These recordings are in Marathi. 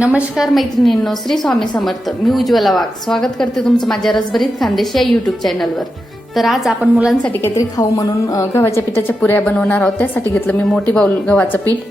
नमस्कार मैत्रिणींनो श्री स्वामी समर्थ. मी उज्ज्वला वाघ. स्वागत करते तुमचं माझ्या रसभरीत खानदेश या युट्यूब चॅनलवर तर आज आपण मुलांसाठी काहीतरी खाऊ म्हणून गव्हाच्या पिठाच्या पुऱ्या बनवणार आहोत. त्यासाठी घेतलं मी मोठी बाऊल गव्हाचं पीठ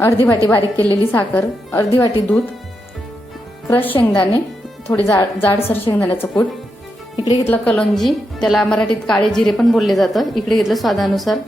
अर्धी वाटी बारीक केलेली साखर अर्धी वाटी दूध क्रश शेंगदाणे थोडी जाड जाडसर शेंगदाण्याचं कूट. इकडे घेतलं कलोंजी त्याला मराठीत काळे जिरे पण बोलले जातं. इकडे घेतलं स्वादानुसार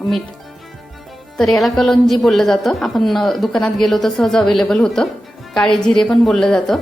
मीठ. तर याला कलोंजी बोललं जातं. आपण दुकानात गेलो तर सहज अवेलेबल होतं. काळे जिरे पण बोललं जातं.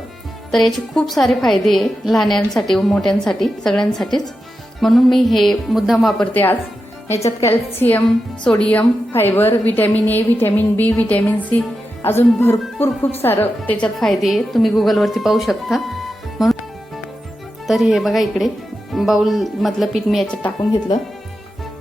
तर याचे खूप सारे फायदे आहे लहान्यांसाठी व मोठ्यांसाठी सगळ्यांसाठीच. म्हणून मी हे मुद्दाम वापरते आज. ह्याच्यात calcium sodium fibre vitamin A vitamin B vitamin C अजून भरपूर खूप सारं त्याच्यात फायदे आहे. तुम्ही गुगलवरती पाहू शकता. म्हणून तर हे बघा इकडे. बाउल मधलं पीठ मी याच्यात टाकून घेतलं.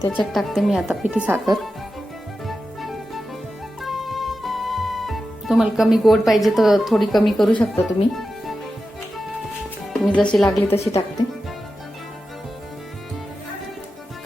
त्याच्यात टाकते मी आता पिठी साखर. तुम्हाला कमी गोड पाहिजे तर थोडी कमी करू शकता तुम्ही. मी जशी लागली तशी टाकते.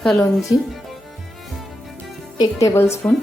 कलोंजी एक टेबल स्पून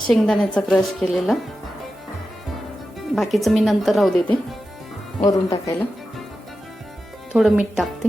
शेंगदाण्याचा क्रश केलेला. बाकीचं मी नंतर राहू देते वरून टाकायला. थोडं मीठ टाकते.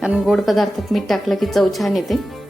कारण गोड पदार्थात मीठ टाकलं की चव छान येते.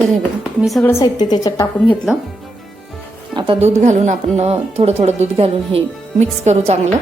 तर हे बघा मी सगळं साहित्य त्याच्यात टाकून घेतलं. आता दूध घालून आपण थोडं थोडं दूध घालून हे मिक्स करू चांगलं.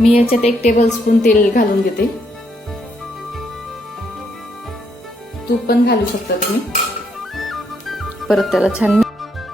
मी याच्यात एक टेबल स्पून तेल घालून घेते. तूप पण घालू शकता तुम्ही. परत त्याला छान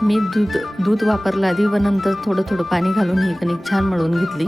मी दूध दूध वापरलं आधी व नंतर थोडं थोडं पाणी घालून ही कणिक छान मळून घेतली.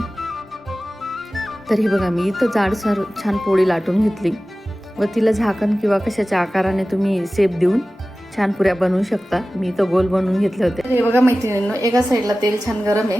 तर हे बघा मी इथं जाडसर छान पोळी लाटून घेतली. व तिला झाकण किंवा कशाच्या आकाराने तुम्ही सेप देऊन छान पुऱ्या बनवू शकता. मी इथं गोल बनवून घेतले होते. हे बघा मैत्रिणींनो एका साईडला तेल छान गरम आहे.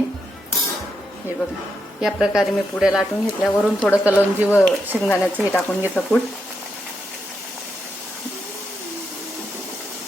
हे बघा या प्रकारे मी पुड्या लाटून घेतल्या. वरून थोडं कलंजी व शेंगदाण्याचं हे टाकून घेतलं पूड.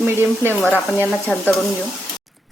मीडियम फ्लेमवर आपण यांना छान तळून घेऊ.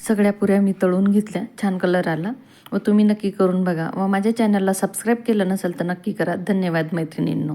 सगळ्या पुऱ्या मी तळून घेतल्या. छान कलर आला. व तुम्ही नक्की करून बघा. व माझ्या चॅनलला सबस्क्राईब केलं नसेल तर नक्की करा. धन्यवाद मैत्रिणींनो.